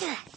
Good.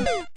Quack,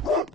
quack.